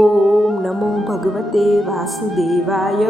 ઓમ નમો ભગવતે વાસુદેવાય.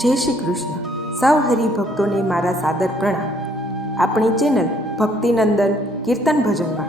જય શ્રી કૃષ્ણ. સૌ હરિભક્તોને મારા સાદર પ્રણામ. આપણી ચેનલ ભક્તિનંદન કીર્તન ભજનમાં.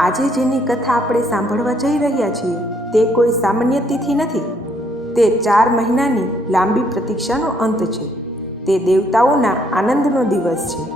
આજે જેની કથા આપણે સાંભળવા જઈ રહ્યા છીએ, તે કોઈ સામાન્ય તિથિ નથી. તે ચાર મહિનાની લાંબી પ્રતીક્ષાનો અંત છે. તે દેવતાઓના આનંદનો દિવસ છે.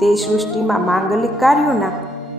તે સૃષ્ટિમાં માંગલિક કાર્યોના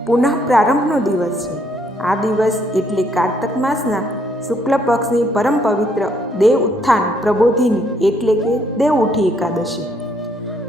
પુનઃ પ્રારંભનો દિવસ છે. આ દિવસ એટલે કાર્તક માસના શુક્લ પક્ષની પરમ પવિત્ર દેવ ઉત્થાન પ્રબોધિની એટલે કે દેવ ઉઠી એકાદશી.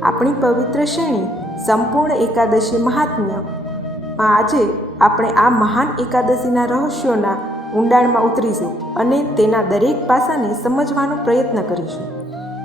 આપણી પવિત્ર શ્રેણી સંપૂર્ણ એકાદશી મહાત્મ્યમાં આજે આપણે આ મહાન એકાદશીના રહસ્યોના ઊંડાણમાં ઉતરીશું અને તેના દરેક પાસાને સમજવાનો પ્રયત્ન કરીશું.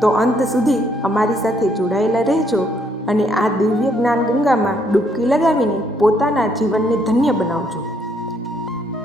તો અંત સુધી અમારી સાથે જોડાયેલા રહેજો અને આ દિવ્ય જ્ઞાન ગંગામાં ડૂબકી લગાવીને પોતાના જીવનને ધન્ય બનાવજો.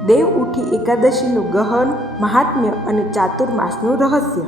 દેવ ઉઠી એકાદશીનું ગહન, મહાત્મ્ય અને ચાતુર્માસનું રહસ્ય.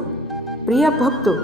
પ્રિય ભક્તો,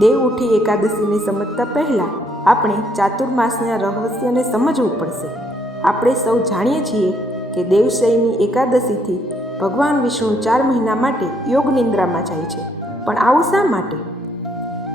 દેવ ઉઠી એકાદશીને સમજતા પહેલાં આપણે ચાતુર્માસના રહસ્યને સમજવું પડશે. આપણે સૌ જાણીએ છીએ કે દેવશયની એકાદશીથી ભગવાન વિષ્ણુ ચાર મહિના માટે યોગ નિંદ્રામાં જાય છે. પણ આવું શા માટે?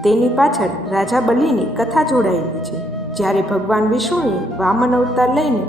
તેની પાછળ રાજા બલિની કથા જોડાયેલી છે. જ્યારે ભગવાન વિષ્ણુએ વામન અવતાર લઈને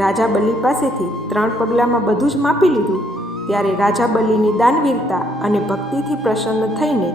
રાજા બલિ પાસેથી ત્રણ પગલામાં બધું જ માપી લીધું. ત્યારે રાજા બલિની દાનવીરતા અને ભક્તિથી પ્રસન્ન થઈને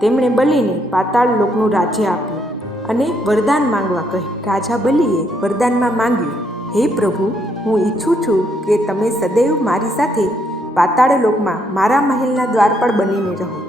તેમણે બલિને પાતાળ લોકનું રાજ્ય આપ્યું અને વરદાન માંગવા કહ્યું રાજા બલિએ વરદાનમાં માંગ્યું, હે પ્રભુ, હું ઈચ્છું છું કે તમે સદૈવ મારી સાથે પાતાળ લોકમાં મારા મહેલના દ્વારપાળ બનીને રહો.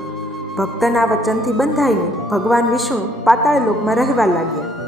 ભક્તના વચનથી બંધાઈને ભગવાન વિષ્ણુ પાતાળ લોકમાં રહેવા લાગ્યા.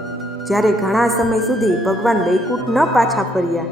જ્યારે ઘણા સમય સુધી ભગવાન વૈકુંઠ ન પાછા ફર્યા,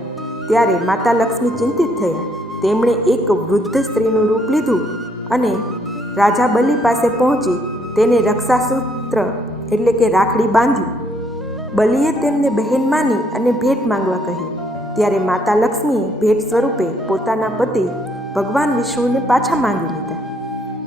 ત્યારે માતા લક્ષ્મી ચિંતિત થયા. તેમણે એક વૃદ્ધ સ્ત્રીનું રૂપ લીધું અને રાજા બલિ પાસે પહોંચી તેને રક્ષાસૂત્ર એટલે કે રાખડી બાંધ્યું. બલિએ તેમને બહેન માની અને ભેટ માંગવા કહી. ત્યારે માતા લક્ષ્મીએ ભેટ સ્વરૂપે પોતાના પતિ ભગવાન વિષ્ણુને પાછા માંગી લીધા.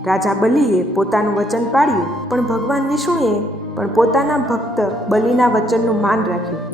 રાજા બલિએ પોતાનું વચન પાડ્યું પણ ભગવાન વિષ્ણુએ પણ પોતાના ભક્ત બલિના વચનનું માન રાખ્યું.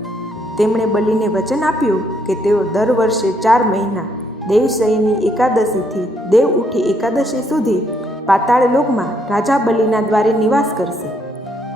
તેમણે બલિને વચન આપ્યું કે તેઓ દર વર્ષે ચાર મહિના દેવશયની એકાદશીથી દેવ ઉઠી એકાદશી સુધી પાતાળ લોકમાં રાજા બલિના દ્વારે નિવાસ કરશે.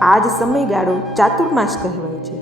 આ જ સમયગાળો ચાતુર્માસ કહેવાય છે,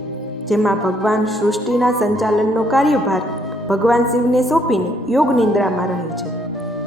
જેમાં ભગવાન સૃષ્ટિના સંચાલનનો કાર્યભાર ભગવાન શિવને સોંપીને યોગ નિંદ્રામાં રહે છે.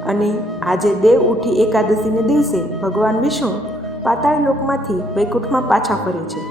અને આજે દેવ ઉઠી એકાદશીને દિવસે ભગવાન વિષ્ણુ પાતાળ લોકમાંથી વૈકુંઠમાં પાછા ફરે છે.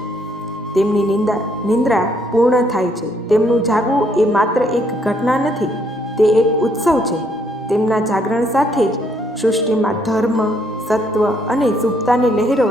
તેમની નિંદા, નિંદ્રા પૂર્ણ થાય છે. તેમનું જાગવું એ માત્ર એક ઘટના નથી, તે એક ઉત્સવ છે. તેમના જાગરણ સાથે જ સૃષ્ટિમાં ધર્મ, સત્વ અને શુભતાની લહેરો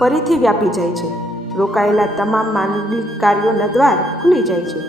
ફરીથી વ્યાપી જાય છે. રોકાયેલા તમામ માનવિક કાર્યોના દ્વાર ખુલી જાય છે.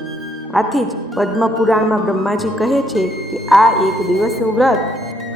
આથી જ પદ્મપુરાણમાં બ્રહ્માજી કહે છે કે આ એક દિવસનું વ્રત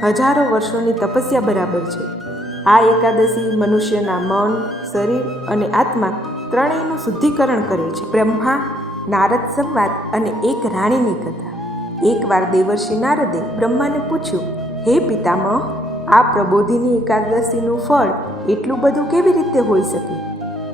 હજારો વર્ષોની તપસ્યા બરાબર છે. આ એકાદશી મનુષ્યના મન, શરીર અને આત્મા ત્રણેયનું શુદ્ધિકરણ કરે છે. બ્રહ્મા, નારદ સંવાદ અને એક રાણીની કથા. એકવાર દેવર્ષિ નારદે બ્રહ્માને પૂછ્યું, હે પિતામહ, આ પ્રબોધિની એકાદશીનું ફળ એટલું બધું કેવી રીતે હોઈ શકે?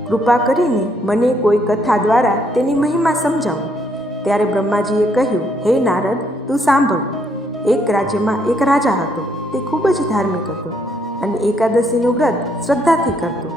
કૃપા કરીને મને કોઈ કથા દ્વારા તેની મહિમા સમજાવો. ત્યારે બ્રહ્માજીએ કહ્યું, હે નારદ, તું સાંભળ. એક રાજ્યમાં એક રાજા હતો. તે ખૂબ જ ધાર્મિક હતો. અને એકાદશીનું વ્રત શ્રદ્ધાથી કરતો.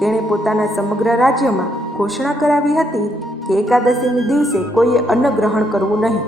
તેણે પોતાના સમગ્ર રાજ્યમાં ઘોષણા કરાવી હતી કે એકાદશીને દિવસે કોઈએ અન્ન ગ્રહણ કરવું નહીં.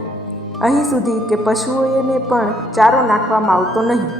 અહીં સુધી કે પશુઓને પણ ચારો નાખવામાં આવતો નહીં.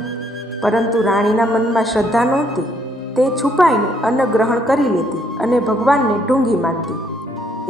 પરંતુ રાણીના મનમાં શ્રદ્ધા નહોતી. તે છુપાઈને અન્ન ગ્રહણ કરી લેતી અને ભગવાનને ઢૂંગી માનતી.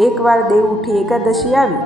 એકવાર દેવ ઉઠી એકાદશી આવી,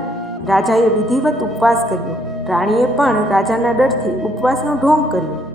રાજાએ વિધિવત ઉપવાસ કર્યો. રાણીએ પણ રાજાના ડરથી ઉપવાસનો ઢોંગ કર્યો.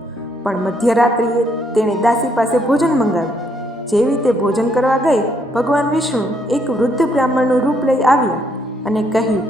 પણ મધ્યરાત્રિએ તેણે દાસી પાસે ભોજન મંગાવ્યું. જેવી તે ભોજન કરવા ગઈ, ભગવાન વિષ્ણુ એક વૃદ્ધ બ્રાહ્મણનું રૂપ લઈ આવ્યા અને કહ્યું,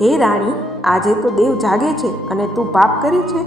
હે રાણી, આજે તો દેવ જાગે છે અને તું પાપ કરી છે.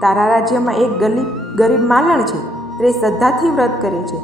તારા રાજ્યમાં એક ગલી, ગરીબ માલણ છે, તે શ્રદ્ધાથી વ્રત કરે છે.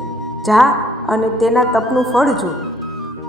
જા અને તેના તપનું ફળ જો.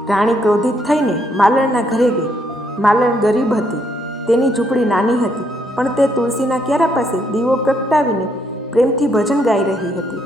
રાણી ક્રોધિત થઈને માલણના ઘરે ગઈ. માલણ ગરીબ હતી, તેની ઝૂંપડી નાની હતી, પણ તે તુલસીના ક્યારા પાસે દીવો પ્રગટાવીને પ્રેમથી ભજન ગાઈ રહી હતી.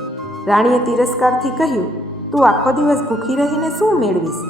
રાણીએ તિરસ્કારથી કહ્યું, તું આખો દિવસ ભૂખી રહીને શું મેળવીશ?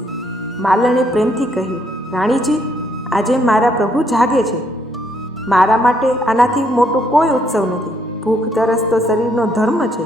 માલણે પ્રેમથી કહ્યું, રાણીજી, આજે મારા પ્રભુ જાગે છે. મારા માટે આનાથી મોટો કોઈ ઉત્સવ નથી. ભૂખ, તરસ તો શરીરનો ધર્મ છે.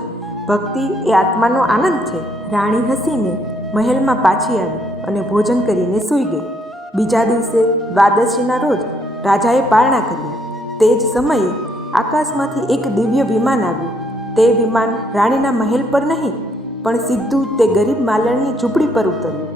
ભક્તિ એ આત્માનો આનંદ છે. રાણી હસીને મહેલમાં પાછી આવી અને ભોજન કરીને સૂઈ ગઈ. બીજા દિવસે દ્વાદશીના રોજ રાજાએ પારણા કર્યા. તે જ સમયે આકાશમાંથી એક દિવ્ય વિમાન આવ્યું. તે વિમાન રાણીના મહેલ પર નહીં, પણ સીધું તે ગરીબ માલણની ઝૂંપડી પર ઉતર્યું.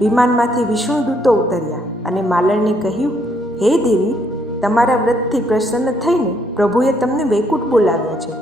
વિમાનમાંથી વિષ્ણુદૂતો ઉતર્યા અને માલણને કહ્યું, હે દેવી, તમારા વ્રતથી પ્રસન્ન થઈને પ્રભુએ તમને વૈકુંઠ બોલાવ્યા છે.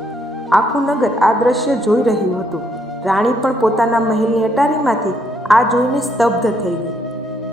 આખું નગર આ દ્રશ્ય જોઈ રહ્યું હતું. રાણી પણ પોતાના મહેલની અટારીમાંથી આ જોઈને સ્તબ્ધ થઈ ગઈ.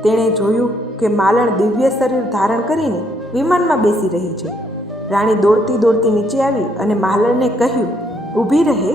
તેણે જોયું કે માલણ દિવ્ય શરીર ધારણ કરીને વિમાનમાં બેસી રહી છે. રાણી દોડતી દોડતી નીચે આવી અને માલણને કહ્યું, ઊભી રહે.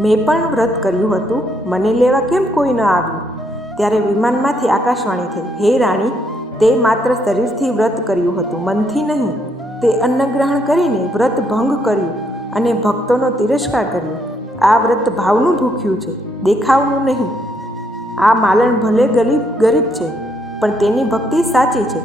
મેં પણ વ્રત કર્યું હતું. મને લેવા કેમ કોઈ ન આવ્યું? ત્યારે વિમાનમાંથી આકાશવાણી થઈ, હે રાણી, તે માત્ર શરીરથી વ્રત કર્યું હતું, મનથી નહીં. તે અન્નગ્રહણ કરીને વ્રત ભંગ કર્યું અને ભક્તોનો તિરસ્કાર કર્યો. આ વ્રત ભાવનું ભૂખ્યું છે, દેખાવનું નહીં. આ માલણ ભલે ગરીબ ગરીબ છે, પણ તેની ભક્તિ સાચી છે.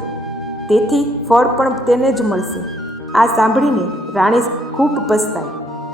તેથી ફળ પણ તેને જ મળશે. આ સાંભળીને રાણી ખૂબ પસ્તાઈ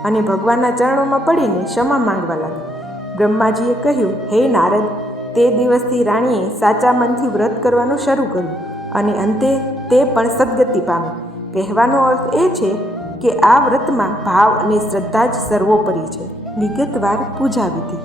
અને ભગવાનના ચરણોમાં પડીને ક્ષમા માંગવા લાગી. બ્રહ્માજીએ કહ્યું, હે નારદ, તે દિવસથી રાણીએ સાચા મનથી વ્રત કરવાનું શરૂ કર્યું અને અંતે તે પણ સદગતિ પામી. કહેવાનો અર્થ એ છે કે આ વ્રતમાં ભાવ અને શ્રદ્ધા જ સર્વોપરી છે. વિગતવાર પૂજા વિધિ.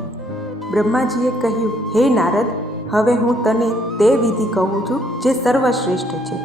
બ્રહ્માજીએ કહ્યું, હે નારદ, હવે હું તને તે વિધિ કહું છું જે સર્વશ્રેષ્ઠ છે.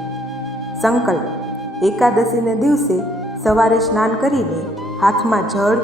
સંકલ્પ. એકાદશીને દિવસે સવારે સ્નાન કરીને હાથમાં જળ,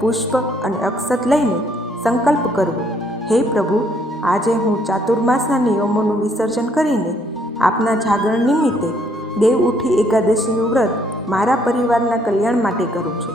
પુષ્પ અને અક્ષત લઈને સંકલ્પ કરવો. હે પ્રભુ, આજે હું ચાતુર્માસના નિયમોનું વિસર્જન કરીને આપના જાગરણ નિમિત્તે દેવ ઉઠી એકાદશીનું વ્રત મારા પરિવારના કલ્યાણ માટે કરું છું.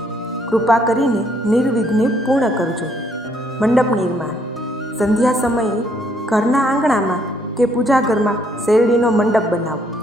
કૃપા કરીને નિર્વિઘ્ને પૂર્ણ કરજો. મંડપ નિર્માણ. સંધ્યા સમયે ઘરના આંગણામાં કે પૂજા ઘરમાં શેરડીનો મંડપ બનાવો.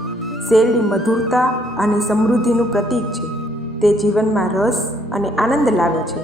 શેરડી મધુરતા અને સમૃદ્ધિનું પ્રતીક છે. તે જીવનમાં રસ અને આનંદ લાવે છે.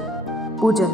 પૂજન.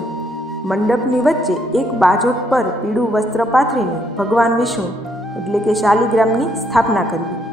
મંડપની વચ્ચે એક બાજોટ પર પીળું વસ્ત્ર પાથરીને ભગવાન વિષ્ણુ, એટલે કે શાલિગ્રામની સ્થાપના કરવી.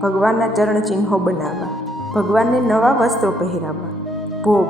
ભગવાનના ચરણ ચિહ્નો બનાવવા. ભગવાનને નવા વસ્ત્રો પહેરાવવા. ભોગ.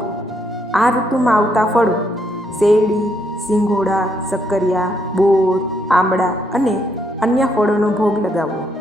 આ ઋતુમાં આવતા ફળો. શેરડી, સિંગોડા શક્કરિયા બોર, આમળા અને અન્ય ફળોનો ભોગ લગાવવો.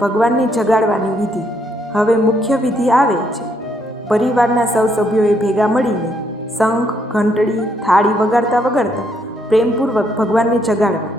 ભગવાનને જગાડવાની વિધિ. હવે મુખ્ય વિધિ આવે છે. પરિવારના સૌ સભ્યોએ ભેગા મળીને શંખ, ઘંટડી, થાળી વગાડતા વગાડતા પ્રેમપૂર્વક ભગવાનને જગાડવા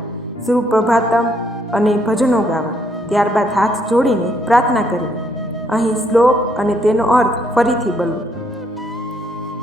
સુપ્રભાતમ અને ભજનો ગાવા, ત્યારબાદ હાથ જોડીને પ્રાર્થના કરવી. અહીં શ્લોક અને તેનો અર્થ ફરીથી બોલવો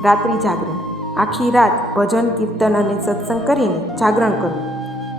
રાત્રિ જાગરણ. આખી રાત ભજન, કીર્તન અને સત્સંગ કરીને જાગરણ કરવું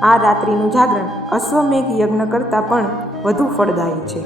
આ રાત્રિનું જાગરણ અશ્વમેઘ યજ્ઞ કરતાં પણ વધુ ફળદાયી છે.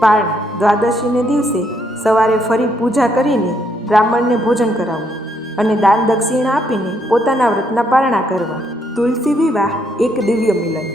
પાળ દ્વાદશીને દિવસે સવારે ફરી પૂજા કરીને બ્રાહ્મણને ભોજન કરાવવું અને દાન દક્ષિણા આપીને પોતાના વ્રતના પારણા કરવા તુલસી વિવાહ એક દિવ્ય મિલન.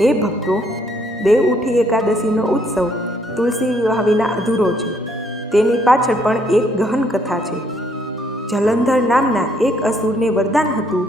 હે ભક્તો, દેવ ઉઠી એકાદશીનો ઉત્સવ તુલસી વિવાહ વિના અધૂરો છે. તેની પાછળ પણ એક ગહન કથા છે. જલંધર નામના એક અસુરને વરદાન હતું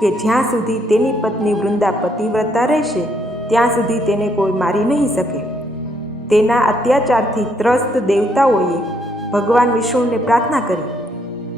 કે જ્યાં સુધી તેની પત્ની વૃંદા પતિવ્રતા રહેશે ત્યાં સુધી તેને કોઈ મારી નહીં શકે. તેના અત્યાચારથી ત્રસ્ત દેવતાઓએ ભગવાન વિષ્ણુને પ્રાર્થના કરી.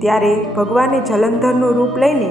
ત્યારે ભગવાને જલંધરનું રૂપ લઈને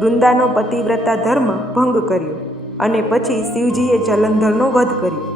વૃંદાનો પતિવ્રતા ધર્મ ભંગ કર્યો અને પછી શિવજીએ જલંધરનો વધ કર્યો.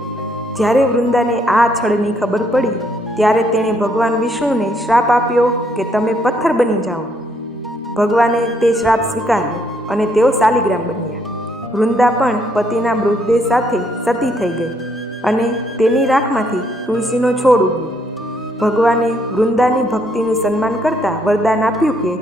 જ્યારે વૃંદાને આ છળની ખબર પડી, ત્યારે તેણે ભગવાન વિષ્ણુને શ્રાપ આપ્યો કે તમે પથ્થર બની જાઓ. ભગવાને તે શ્રાપ સ્વીકાર્યો અને તેઓ શાલિગ્રામ બન્યા. વૃંદા પણ પતિના મૃતદેહ સાથે સતી થઈ ગઈ અને તેની રાખમાંથી તુલસીનો છોડ ઉગ્યો. ભગવાને વૃંદાની ભક્તિનું સન્માન કરતા વરદાન આપ્યું કે,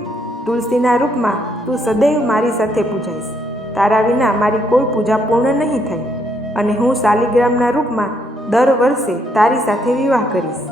તુલસીના રૂપમાં તું સદૈવ મારી સાથે પૂજાઈશ. તારા વિના મારી કોઈ પૂજા પૂર્ણ નહીં થાય અને હું શાલિગ્રામના રૂપમાં દર વર્ષે તારી સાથે વિવાહ કરીશ.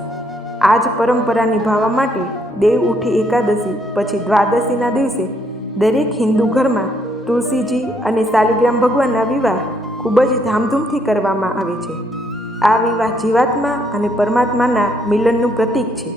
આ જ પરંપરા નિભાવવા માટે દેવ ઉઠી એકાદશી, પછી દ્વાદશીના દિવસે દરેક હિન્દુ ઘરમાં તુલસીજી અને શાલિગ્રામ ભગવાનના વિવાહ ખૂબ જ ધામધૂમથી કરવામાં આવે છે. આ વિવાહ જીવાત્મા અને પરમાત્માના મિલનનું પ્રતીક છે.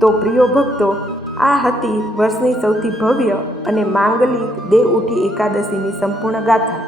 તો પ્રિયો ભક્તો, આ હતી વર્ષની સૌથી ભવ્ય અને માંગલિક દેવ ઉઠી એકાદશીની સંપૂર્ણ ગાથા.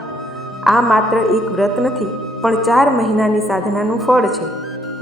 આ માત્ર એક વ્રત નથી, પણ ચાર મહિનાની સાધનાનું ફળ છે.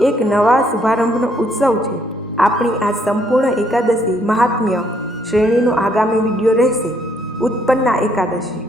એક નવા શુભારંભનો ઉત્સવ છે. આપણી આ સંપૂર્ણ એકાદશી મહાત્મ્ય શ્રેણીનો આગામી વીડિયો રહેશે. ઉત્પન્ના એકાદશી,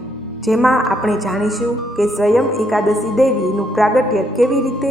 જેમાં આપણે જાણીશું કે સ્વયં એકાદશી દેવીનું પ્રાગટ્ય કેવી રીતે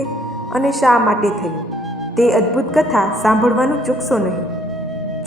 અને શા માટે થયું. તે અદ્ભુત કથા સાંભળવાનું ચૂકશો નહીં.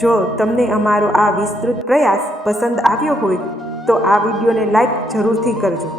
જો તમને અમારો આ વિસ્તૃત પ્રયાસ પસંદ આવ્યો હોય, તો આ વિડીયોને લાઈક જરૂરથી કરજો.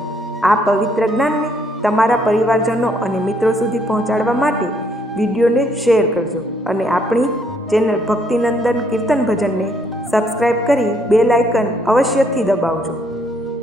આ પવિત્ર જ્ઞાનને તમારા પરિવારજનો અને મિત્રો સુધી પહોંચાડવા માટે વિડીયોને શેર કરજો અને આપણી ચેનલ ભક્તિનંદન કીર્તન ભજનને સબસ્ક્રાઈબ કરી બે લાઇકન અવશ્યથી દબાવજો.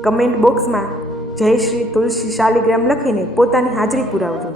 કમેન્ટ બોક્સમાં જય શ્રી તુલસી શાલિગ્રામ લખીને પોતાની હાજરી પુરાવજો.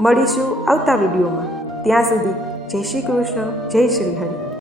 મળીશું આવતા વિડીયોમાં. ત્યાં સુધી જય શ્રી કૃષ્ણ, જય શ્રી હરિ.